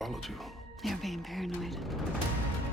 followed you. You're being paranoid.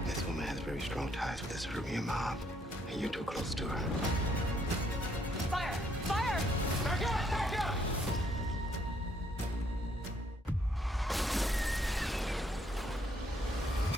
This woman has very strong ties with this Rumia mob, and you're too close to her. Fire! Fire! Back up! Back up!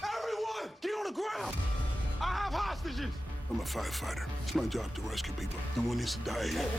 Everyone, get on the ground! I have hostages! I'm a firefighter. It's my job to rescue people. No one needs to die here.